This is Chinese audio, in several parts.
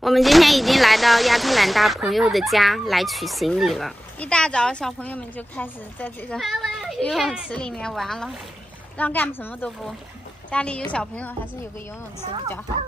我们今天已经来到亚特兰大朋友的家来取行李了。一大早，小朋友们就开始在这个游泳池里面玩了，让干什么都不。家里有小朋友，还是有个游泳池比较好。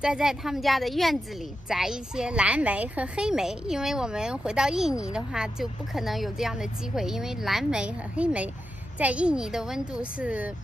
再 在他们家的院子里摘一些蓝莓和黑莓，因为我们回到印尼的话，就不可能有这样的机会，因为蓝莓和黑莓在印尼的温度是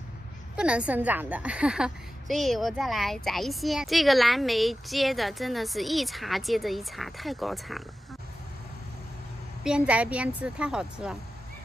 不能生长的。所以我再来摘一些。这个蓝莓结的真的是一茬接着一茬，太高产了。边摘边吃，太好吃了。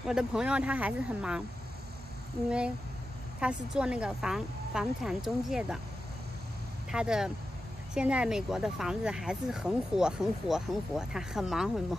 我的朋友他还是很忙，因为他是做那个房房产中介的。他的现在美国的房子还是很火，很火，很火。他很忙很忙。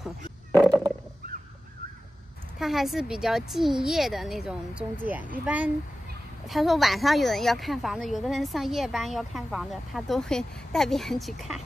他还是比较敬业的那种中介，一般。他说晚上有人要看房子，有的人上夜班要看房子，他都会 带别人去看。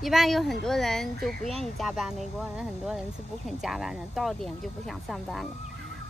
一般有很多人就不愿意加班，美国人很多人是不肯加班的，到点就不想上班了。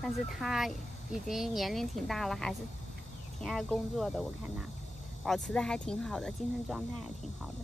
但是他已经年龄挺大了，还是挺爱工作的。我看他保持的还挺好的，精神状态还挺好的。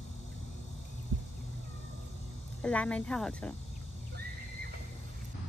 这蓝莓太好吃了，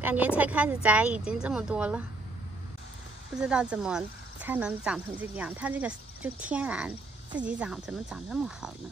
感觉才开始摘已经这么多了。不知道怎么才能长成这个样，它这个就天然自己长，怎么长这么好呢？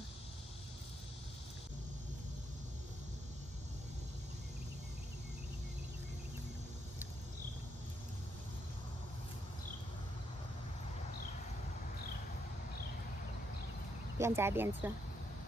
边摘边吃，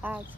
好好吃。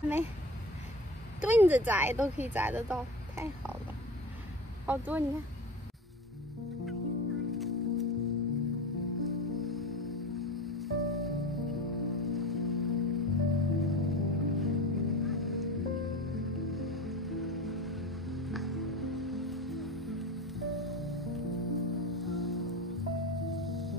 没，蹲着摘都可以摘得到，太好了，好多你看。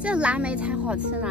这蓝莓才好吃呢，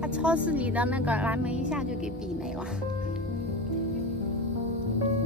它超市里的那个蓝莓一下就给比没了。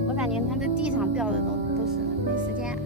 我感觉它这地上掉的都都是没时间。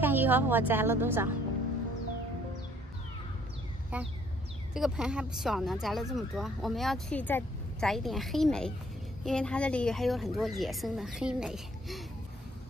看一会儿我摘了多少。看，这个盆还不小呢，摘了这么多。我们要去再摘一点黑莓，因为它这里还有很多野生的黑莓。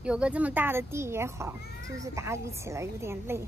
有个这么大的地也好，就是打理起来有点累。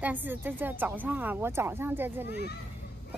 但是在这早上啊，我早上在这里。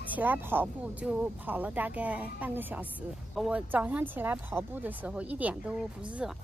起来跑步就跑了大概半个小时。我早上起来跑步的时候一点都不热，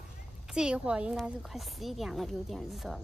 这一会儿应该是快十一点了，有点热了。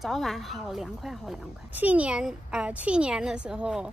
早晚好凉快，好凉快。去年啊，去年的时候，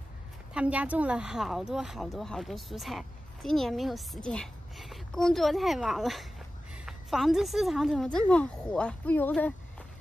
他们家种了好多好多好多蔬菜。今年没有时间，工作太忙了。房子市场怎么这么火？不由得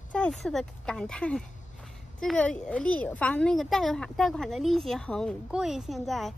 再次的感叹。这个利房那个贷款贷款的利息很贵，现在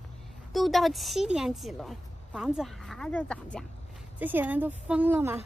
都到七点几了，房子还在涨价，这些人都疯了吗？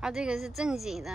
啊，这个是正经的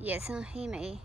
野生黑莓，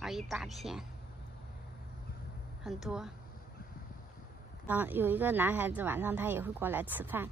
啊，一大片，很多。啊，有一个男孩子晚上他也会过来吃饭，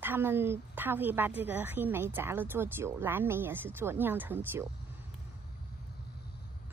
他们他会把这个黑莓摘了做酒，蓝莓也是做酿成酒。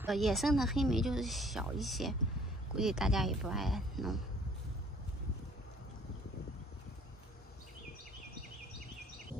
呃野生的黑莓就是小一些，估计大家也不爱弄。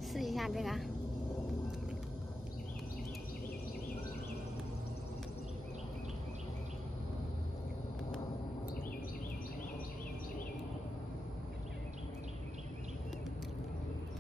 试一下这个，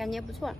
感觉不错。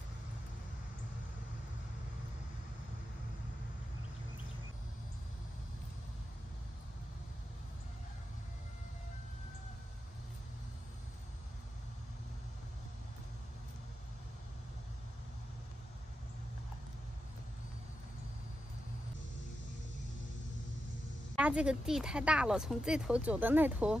家这个地太大了，从这头走到那头，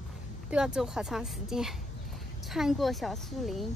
都要走好长时间，穿过小树林。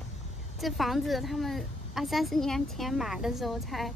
这房子他们二三十年前买的时候才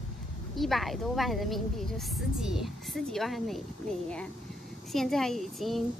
一百多万人民币，就十几十几万美美元。现在已经，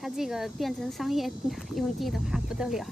它这个变成商业 用地的话不得了，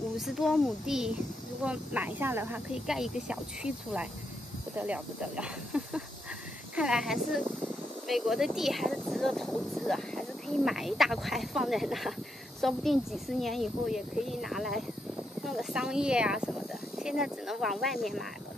五十多亩地，如果买下来的话，可以盖一个小区出来，不得了不得了。看来还是。美国的地还是值得投资，还是可以买一大块放在那，说不定几十年以后也可以拿来弄个商业啊什么的。现在只能往外面买了。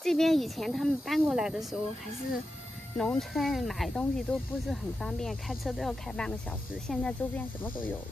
这边以前他们搬过来的时候还是农村，买东西都不是很方便，开车都要开半个小时。现在周边什么都有了。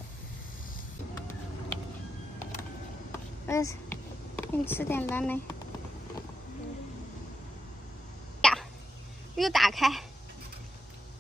哎，给你吃点蓝莓。呀，又打开。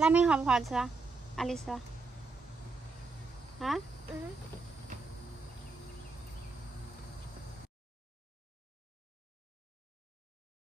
拉面好不好吃啊，爱丽丝？啊？嗯。